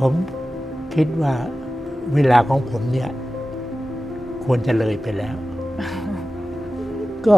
ผมคิดว่าเวลาของผมเนี่ย ควรจะเลยไปแล้ว ก็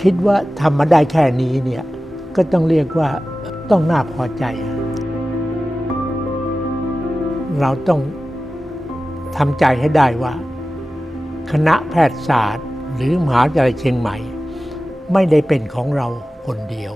คิดว่าทำมาได้แค่นี้เนี่ย ก็ต้องเรียกว่าต้องน่าพอใจ เราต้องทำใจให้ได้ว่า คณะแพทยศาสตร์ หรือมหาวิทยาลัยเชียงใหม่ ไม่ได้เป็นของเราคนเดียว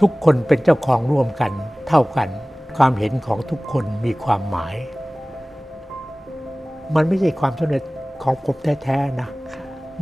ทุกคนเป็นเจ้าของร่วมกันเท่ากัน ความเห็นของทุกคนมีความหมาย มันไม่ใช่ความสำเร็จของผมแท้ๆนะ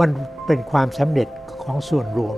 มันเป็นความสำเร็จของส่วนรวม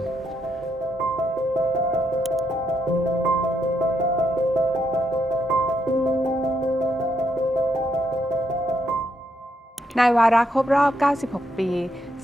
นายวาระครบรอบ 96 ปี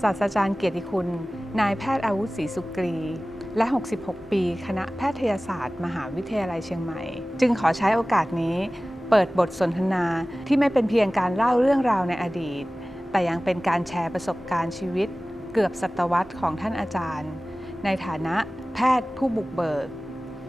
ศาสตราจารย์เกียรติคุณ นายแพทย์อาวุธศรีสุกรี และ 66 ปี คณะแพทยศาสตร์ มหาวิทยาลัยเชียงใหม่ จึงขอใช้โอกาสนี้ เปิดบทสนทนาที่ไม่เป็นเพียงการเล่าเรื่องราวในอดีต แต่ยังเป็นการแชร์ประสบการณ์ชีวิต เกือบศตวรรษของท่านอาจารย์ ในฐานะแพทย์ผู้บุกเบิก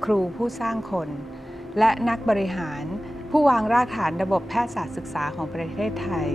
ครูผู้สร้างคน และนักบริหารผู้วางรากฐานระบบแพทยศาสตร์ศึกษาของประเทศไทย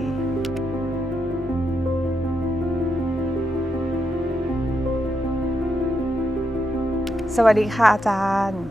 สวัสดีค่ะอาจารย์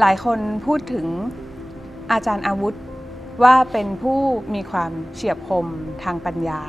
หลายคนพูดถึงอาจารย์อาวุธว่าเป็นผู้มีความเฉียบคมทางปัญญา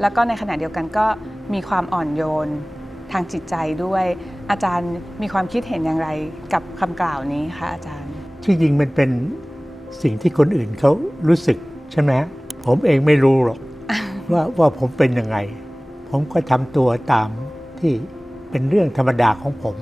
แล้วก็ในขณะเดียวกันก็มีความอ่อนโยนทางจิตใจด้วย อาจารย์มีความคิดเห็นอย่างไรกับคำกล่าวนี้คะอาจารย์ ที่จริงมันเป็นสิ่งที่คนอื่นเขารู้สึกใช่ไหมผมเองไม่รู้หรอกว่าว่าผมเป็นยังไง ผมก็ทำตัวตามที่ เป็นเรื่องธรรมดาของผม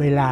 เวลา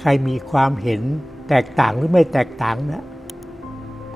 ใครมีความเห็นแตกต่างหรือไม่แตกต่างนะ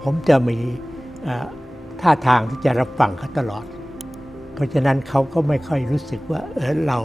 ผมจะมีท่าทางที่จะรับฟังเขาตลอด เพราะฉะนั้นเขาก็ไม่ค่อยรู้สึกว่าเออเรา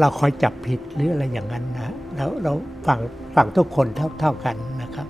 เราคอยจับผิดหรืออะไรอย่างนั้นนะแล้วเราฟังฟังทุกคนเท่าเท่ากันนะครับ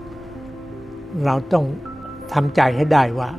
เราต้องทำใจให้ได้ว่า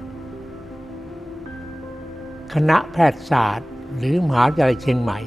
คณะแพทยศาสตร์ หรือมหาวิทยาลัยเชียงใหม่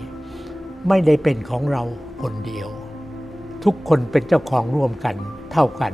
ไม่ได้เป็นของเราคนเดียว ทุกคนเป็นเจ้าของร่วมกันเท่ากัน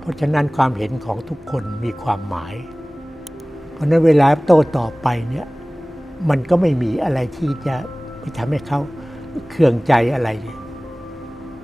เพราะฉะนั้นความเห็นของทุกคนมีความหมาย เพราะฉะนั้นเวลาโต้ตอไปเนี่ยมันก็ไม่มีอะไรที่จะไปทำให้เขาเคืองใจอะไร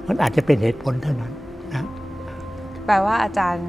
มันอาจจะเป็นเหตุผลเท่านั้นนะแปลว่าอาจารย์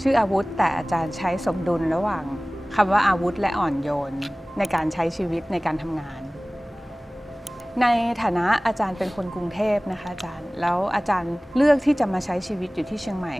ชื่ออาวุธ แต่อาจารย์ใช้สมดุลระหว่างคำว่าอาวุธและอ่อนโยน ในการใช้ชีวิตในการทำงาน ในฐานะอาจารย์เป็นคนกรุงเทพนะคะอาจารย์ แล้วอาจารย์เลือกที่จะมาใช้ชีวิตอยู่ที่เชียงใหม่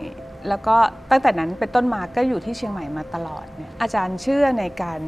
แล้วก็ตั้งแต่นั้นเป็นต้นมาก็อยู่ที่เชียงใหม่มาตลอดเนี่ยอาจารย์เชื่อในการ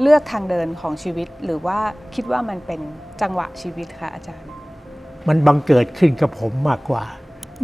เลือกทางเดินของชีวิต หรือว่าคิดว่ามันเป็นจังหวะชีวิตคะอาจารย์ มันบังเกิดขึ้นกับผมมากกว่า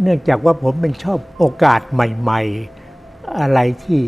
เนื่องจากว่าผมเป็นชอบโอกาสใหม่ ๆ อะไรที่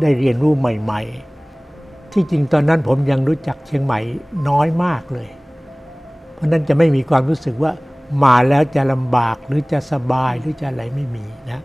ได้เรียนรู้ใหม่ ๆ ที่จริงตอนนั้นผมยังรู้จักเชียงใหม่น้อยมากเลย ราะนั้นจะไม่มีความรู้สึกว่ามาแล้วจะลำบากหรือจะสบายหรือจะอะไรไม่มีนะ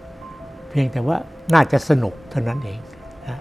เพียงแต่ว่าน่าจะสนุกเท่านั้นเองนะ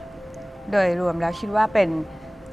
โดยรวมแล้วคิดว่าเป็น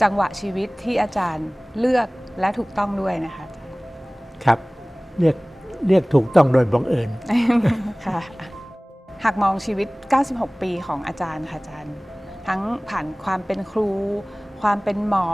จังหวะชีวิตที่อาจารย์เลือกและถูกต้องด้วยนะคะครับเรียกเรียกถูกต้องโดยบังเอิญค่ะหากมองชีวิต 96 ปีของอาจารย์ค่ะอาจารย์ ทั้งผ่านความเป็นครู ความเป็นหมอ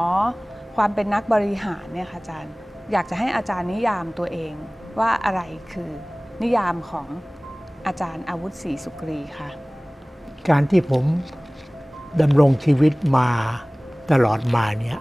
ความเป็นนักบริหารเนี่ยค่ะอาจารย์ อยากจะให้อาจารย์นิยามตัวเองว่าอะไรคือนิยามของอาจารย์อาวุธศรีสุกรีค่ะการที่ผมดำรงชีวิตมาตลอดมาเนี่ย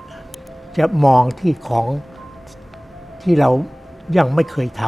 จะมองที่ของที่เรายังไม่เคยท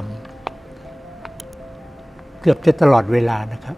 ำเกือบจะตลอดเวลานะครับ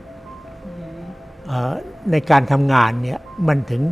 เอ่อในการทำงานเนี่ยมันถึง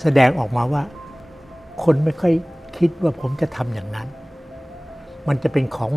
แสดงออกมาว่า คนไม่ค่อยคิดว่าผมจะทำอย่างนั้น มันจะเป็นของ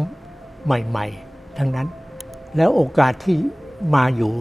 ใหม่ๆ ทั้งนั้น แล้วโอกาสที่มาอยู่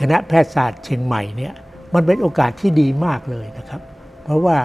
คณะแพทยศาสตร์เชียงใหม่เนี่ยมันเป็นโอกาสที่ดีมากเลยนะครับ เพราะว่า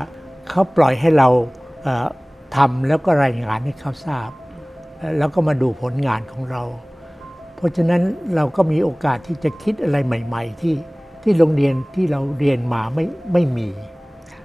เขาปล่อยให้เราทำแล้วก็รายงานให้เขาทราบ แล้วก็มาดูผลงานของเรา เพราะฉะนั้นเราก็มีโอกาสที่จะคิดอะไรใหม่ ๆ ที่ที่โรงเรียนที่เราเรียนมาไม่ไม่มี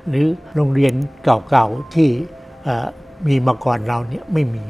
หรือโรงเรียนเก่าๆที่มีมาก่อนเราเนี่ยไม่มี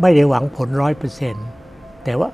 ไม่ได้หวังผลร้อยเปอร์เซ็นต์แต่ว่า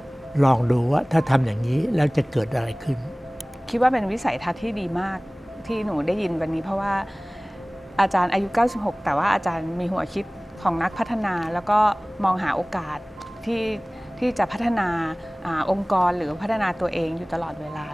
ลองดูว่าถ้าทำอย่างนี้แล้วจะเกิดอะไรขึ้น คิดว่าเป็นวิสัยทัศน์ที่ดีมากที่หนูได้ยินวันนี้ เพราะว่าอาจารย์อายุ 96 แต่ว่าอาจารย์มีหัวคิดของนักพัฒนา แล้วก็มองหาโอกาสที่ที่จะพัฒนาอาองค์กรหรือพัฒนาตัวเองอยู่ตลอดเวลา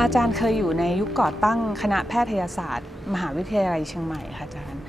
อาจารย์เคยอยู่ในยุคก่อตั้งคณะแพทยศาสตร์ มหาวิทยาลัยเชียงใหม่ค่ะอาจารย์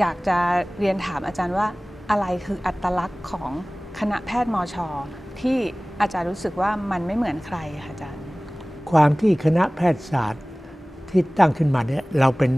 อยากจะเรียนถามอาจารย์ว่าอะไรคืออัตลักษณ์ของคณะแพทย์มชที่อาจารย์รู้สึกว่ามันไม่เหมือนใครค่ะอาจารย์ ความที่คณะแพทยศาสตร์ที่ตั้งขึ้นมาเนี่ยเราเป็น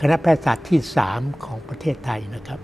คณะแพทยศาสตร์ที่สามของประเทศไทยนะครับ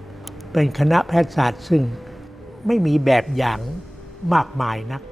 เป็นคณะแพทยศาสตร์ซึ่งไม่มีแบบอย่างมากมายนัก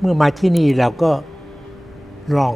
เมื่อมาที่นี่เราก็ ลอง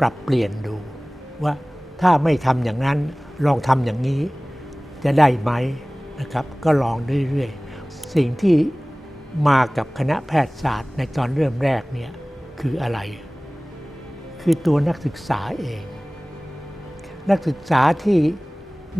ปรับเปลี่ยนดู ว่าถ้าไม่ทำอย่างนั้นลองทำอย่างนี้จะได้ไหมนะครับ ก็ลองเรื่อยๆ สิ่งที่มากับคณะแพทยศาสตร์ในตอนเริ่มแรกเนี่ยคืออะไร คือตัวนักศึกษาเอง นักศึกษาที่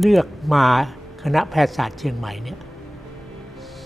เลือกมาคณะแพทยศาสตร์เชียงใหม่เนี่ย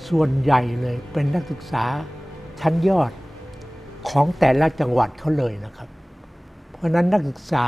ส่วนใหญ่เลยเป็นนักศึกษาชั้นยอด ของแต่ละจังหวัดเขาเลยนะครับ เพราะฉะนั้นนักศึกษา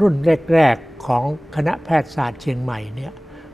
รุ่นแรก ๆ ของคณะแพทยศาสตร์เชียงใหม่เนี่ย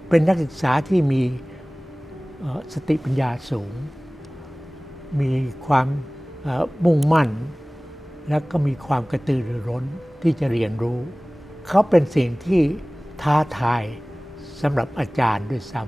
เป็นนักศึกษาที่มีเอ่อสติปัญญาสูง มีความเอ่อมุ่งมั่น แล้วก็มีความกระตือรือร้นที่จะเรียนรู้ เขาเป็นสิ่งที่ท้าทายสำหรับอาจารย์ด้วยซ้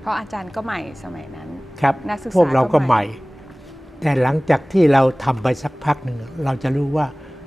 เพราะอาจารย์ก็ใหม่สมัยนั้นำครับนักศึกษาพวกเราก็ก็ใหใหม่ม่ แต่หลังจากที่เราทำไปสักพักหนึ่งเราจะรู้ว่า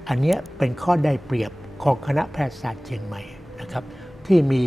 อันนี้เป็นข้อได้เปรียบของคณะแพทยศาสตร์เชียงใหม่นะครับ ที่มี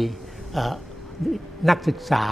นักศึกษา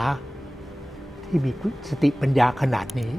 ที่มีสติปัญญาขนาดนี้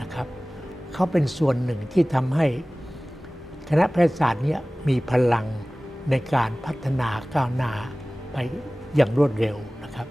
นะครับเขาเป็นส่วนหนึ่งที่ทำให้คณะแพทยศาสตร์เนี้ยมีพลังในการพัฒนาก้าวหน้าไปอย่างรวดเร็วนะครับ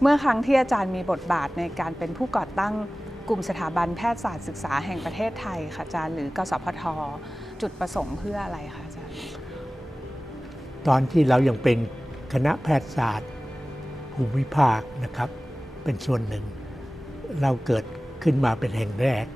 เมื่อครั้งที่อาจารย์มีบทบาทในการเป็นผู้ก่อตั้ง กลุ่มสถาบันแพทยศาสตร์ศึกษาแห่งประเทศไทยค่ะอาจารย์หรือกสพท จุดประสงค์เพื่ออะไรคะอาจารย์ ตอนที่เรายังเป็นคณะแพทยศาสตร์ภูมิภาคนะครับ เป็นส่วนหนึ่ง เราเกิดขึ้นมาเป็นแห่งแรก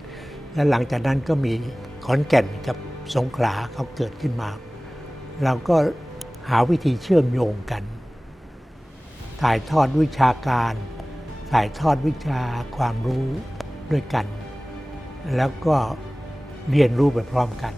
และหลังจากนั้นก็มีขอนแก่นกับสงขลาเขาเกิดขึ้นมา เราก็หาวิธีเชื่อมโยงกัน ถ่ายทอดวิชาการ ถ่ายทอดวิชาความรู้ ด้วยกัน แล้วก็เรียนรู้ไปพร้อมกัน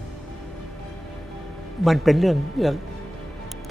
มันเป็นเรื่อง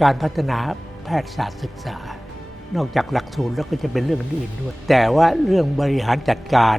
การพัฒนาแพทยศาสตร์ศึกษา นอกจากหลักสูตรแล้วก็จะเป็นเรื่องอื่นด้วย แต่ว่าเรื่องบริหารจัดการ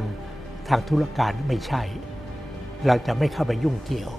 ทางธุรการไม่ใช่ เราจะไม่เข้าไปยุ่งเกี่ยว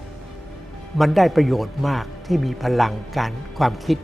มันได้ประโยชน์มากที่มีพลังการความคิด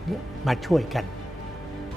มาช่วยกัน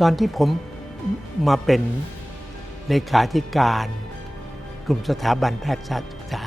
ตอนที่ผมมาเป็นเลขาธิการ กลุ่มสถาบันแพทยศาสตร์ศึกษา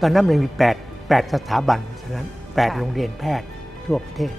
ตอนนั้นมันมี 8 8 สถาบันฉะนั้นค่ะ8โรงเรียนแพทย์ทั่วประเทศ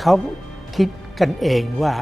เขาคิดกันเองว่า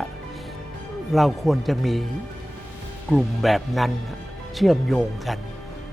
เราควรจะมีกลุ่มแบบนั้นเชื่อมโยงกัน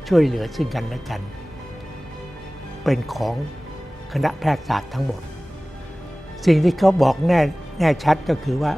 ช่วยเหลือซึ่งกันและกัน เป็นของคณะแพทยศาสตร์ทั้งหมด สิ่งที่เขาบอกแน่แน่ชัดก็คือว่า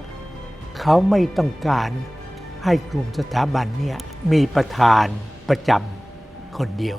เขาไม่ต้องการ ให้กลุ่มสถาบันเนี่ยมีประธานประจำคนเดียว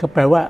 ก็แปลว่า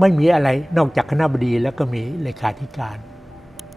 ไม่มีอะไรนอกจากคณะบดีแล้วก็มีเลขาธิการ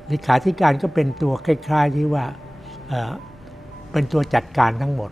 เลขาธิการก็เป็นตัวคล้ายๆที่ว่าเป็นตัวจัดการทั้งหมด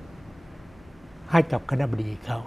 ให้กับคณะบดีเขา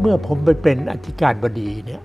เมื่อผมไปเป็นอธิการบดีเนี่ย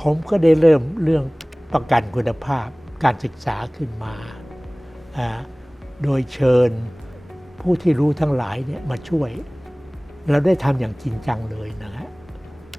ผมก็ได้เริ่มเรื่องประกันคุณภาพการศึกษาขึ้นมาอ่าโดยเชิญผู้ที่รู้ทั้งหลายเนี่ยมาช่วย เราได้ทำอย่างจริงจังเลยนะฮะ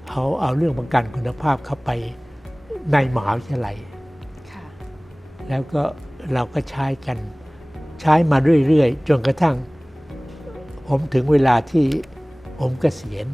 เอาเอาเรื่องประกันคุณภาพเข้าไปในมหาวิทยาลัยค่ะแล้วก็เราก็ใช้กันใช้มาเรื่อย ๆ จนกระทั่ง ผมถึงเวลาที่ผมเกษียณ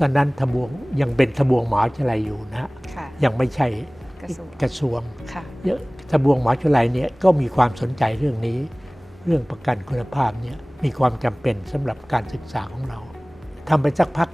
ตอนนั้นทบวงยังเป็นทบวงมหาวิทยาลัยอยู่นะค่ะยังไม่ใช่กระทรวงกระทรวงค่ะเยอะทบวงมหาวิทยาลัยเนี่ยก็มีความสนใจเรื่องนี้ เรื่องประกันคุณภาพเนี่ยมีความจำเป็นสำหรับการศึกษาของเราทำไปสักพัก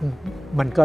มันก็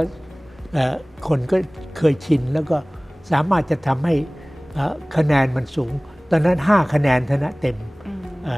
เอ่อคนก็เคยชินแล้วก็สามารถจะทำให้เอ่อคะแนนมันสูง ตอนนั้น 5 คะแนนชนะเต็มอืมอ่า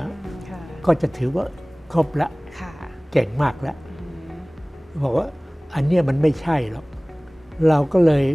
ค่ะก็จะถือว่าครบละค่ะเก่งมากแล้วอืมบอกว่า อันเนี้ยมันไม่ใช่หรอก เราก็เลย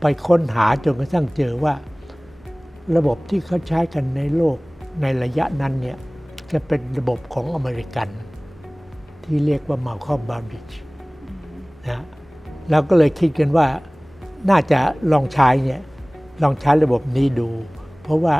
ไปค้นหาจนกระทั่งเจอว่า ระบบที่เขาใช้กันในโลกในระยะนั้นเนี่ยจะเป็นระบบของอเมริกัน ที่เรียกว่ามาคอมบาริชนะเราก็เลยคิดกันว่าน่าจะลองใช้เนี่ยลองใช้ระบบนี้ดู เพราะว่า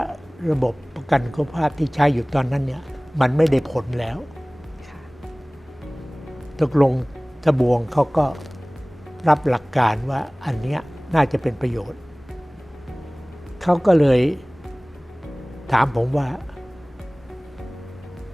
ระบบประกันสุขภาพที่ใช้อยู่ตอนนั้นเนี่ยมันไม่ได้ผลแล้วค่ะตกลง ทบวงเขาก็รับหลักการว่าอันเนี้ยน่าจะเป็นประโยชน์ เขาก็เลยถามผมว่า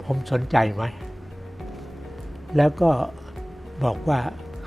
ผมสนใจไหม แล้วก็บอกว่า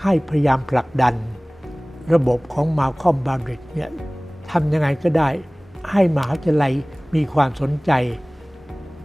ให้พยายามผลักดันระบบของมาคอมบาริกเนี่ยทำยังไงก็ได้ ให้มหาวิทยาลัยมีความสนใจ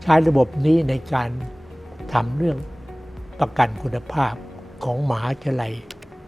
ใช้ระบบนี้ในการทำเรื่องประกันคุณภาพ ของมหาวิทยาลัย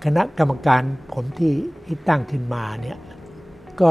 คณะกรรมการผมที่ที่ตั้งขึ้นมาเนี่ยก็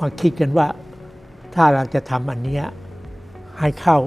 มาคิดกันว่าถ้าเราจะทำอันเนี้ยให้เข้า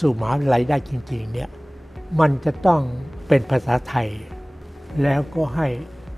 สู่มหาวิทยาลัยได้จริงๆเนี่ยมันจะต้องเป็นภาษาไทย แล้วก็ให้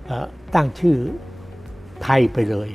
เอ่อตั้งชื่อไทยไปเลย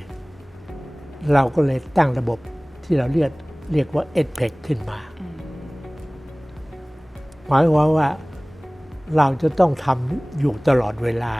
เราก็เลยตั้งระบบที่เราเรียกเรียกว่า EdPEC ขึ้นมาอืมหมายความว่า เราจะต้องทำอยู่ตลอดเวลา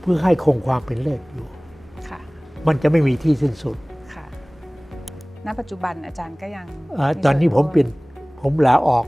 เพื่อให้คงความเป็นเลิศอยู่ค่ะมันจะไม่มีที่สิ้นสุดค่ะณปัจจุบันอาจารย์ก็ยังเอ่อมีตอนนี้ส่วผมร่วเปลี่ยนผมลาออก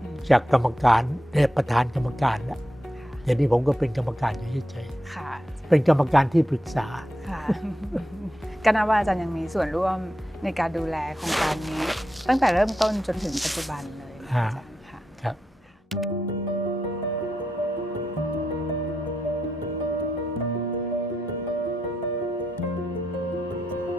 อืมจากกรรมการเนี่ยประธานกรรมการแล้วค่ะเดี๋ยวนี้ผมก็เป็นกรรมการอยู่เฉยค่ะๆเป็นกรรมการที่ปรึกษาค่ะก็นับว่าอาจารย์ยังมีส่วนร่วมในการดูแลโครงการนี้ ตั้งแต่เริ่มต้นจนถึงปัจจุบันเลยนะคะฮะอาจารย์ค่ะครับ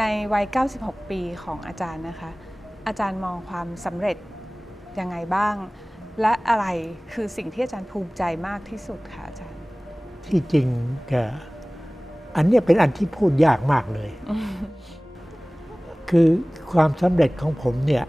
ในวัย 96 ปีของอาจารย์นะคะ อาจารย์มองความสำเร็จยังไงบ้าง และอะไรคือสิ่งที่อาจารย์ภูมิใจมากที่สุดคะอาจารย์ ที่จริงก็อันเนี้ยเป็นอันที่พูดยากมากเลย คือความสำเร็จของผมเนี่ย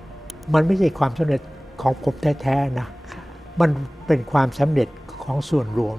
มันไม่ใช่ความสำเร็จของผมแท้ๆนะค่ะมันเป็นความสำเร็จของส่วนรวม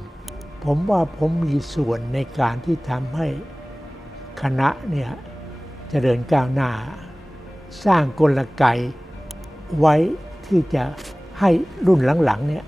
ผมว่าผมมีส่วนในการที่ทำให้คณะเนี่ย เจริญก้าวหน้า สร้างกลไกไว้ที่จะให้รุ่นหลังๆเนี่ย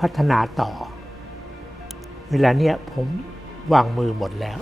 พัฒนาต่อ เวลาเนี้ยผมวางมือหมดแล้ว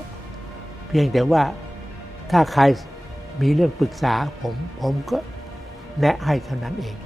เพียงแต่ว่าถ้าใครมีเรื่องปรึกษาผมผมก็แนะให้เท่านั้นเอง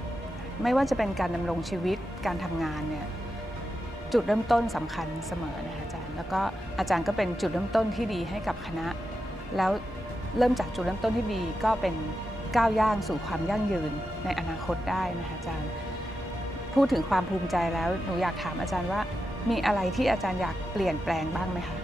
ไม่ว่าจะเป็นการดำรงชีวิตการทำงานเนี่ยจุดเริ่มต้นสำคัญเสมอนะคะอาจารย์ แล้วก็อาจารย์ก็เป็นจุดเริ่มต้นที่ดีให้กับคณะ แล้ว เริ่มจากจุดเริ่มต้นที่ดีก็เป็นก้าวย่างสู่ความยั่งยืนในอนาคตได้นะคะอาจารย์ พูดถึงความภูมิใจแล้วหนูอยากถามอาจารย์ว่า มีอะไรที่อาจารย์อยากเปลี่ยนแปลงบ้างไหมคะ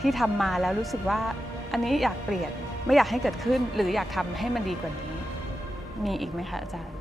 ที่ทำมาแล้วรู้สึกว่าอันนี้อยากเปลี่ยนไม่อยากให้เกิดขึ้น หรืออยากทำให้มันดีกว่านี้ มีอีกไหมคะอาจารย์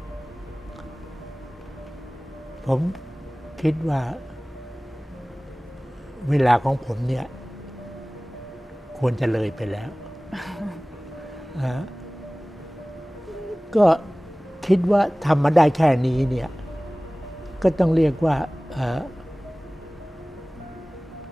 ผมคิดว่า เวลาของผมเนี่ย ควรจะเลยไปแล้ว ก็คิดว่าทำมาได้แค่นี้เนี่ย ก็ต้องเรียกว่าเอ่อ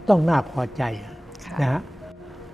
ต้องน่าพอใจอะค่ะนะฮะ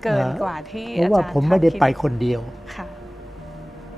เกินกว่าที่เพราะว่าอจย์ผมไม่ได้คดไปคนเดียวค่ะ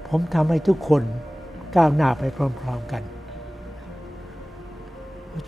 ผมทำให้ทุกคนก้าวหน้าไปพร้อม ๆกัน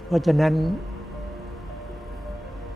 เพราะฉะนั้น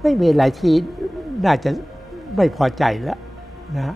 ไม่มีอะไรที่น่าจะไม่พอใจแล้วนะ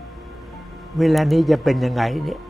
เวลานี้จะเป็นยังไงเนี่ย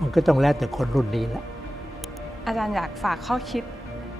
มันก็ต้องแล้วแต่คนรุ่นนี้ละอาจารย์อยากฝากข้อคิด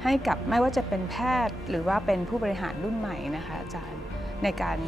ให้กับไม่ว่าจะเป็นแพทย์ หรือว่าเป็นผู้บริหารรุ่นใหม่นะคะอาจารย์ในการ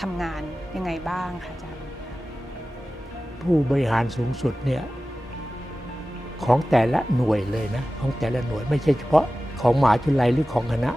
ทำงานยังไงบ้างคะอาจารย์ ผู้บริหารสูงสุดเนี่ยของแต่ละหน่วยเลยนะของแต่ละหน่วยไม่ใช่เฉพาะของมหาวิทยาลัยหรือของคณะ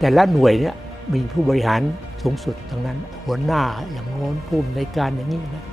แต่ละหน่วยเนี่ยมีผู้บริหารสูงสุดทั้งนั้น หัวหน้าอย่างโน้นผู้ในวยการอย่างนี้นะ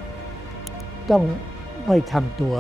ต้องไม่ทำตัว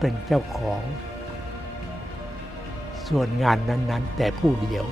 เป็นเจ้าของส่วนงานนั้นๆ แต่ผู้เดียว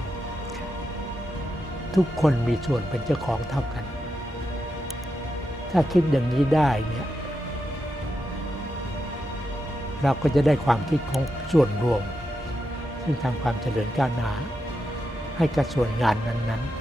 ทุกคนมีส่วนเป็นเจ้าของเท่ากัน ถ้าคิดอย่างนี้ได้เนี่ยเราก็จะได้ความคิดของส่วนรวม ซึ่งทำความเจริญก้าวหน้าให้กับส่วนงานนั้น ๆ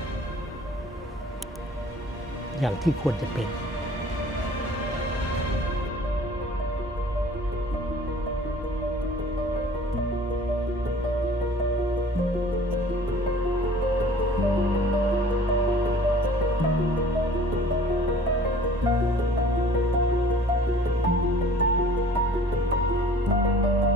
อย่างที่ควรจะเป็น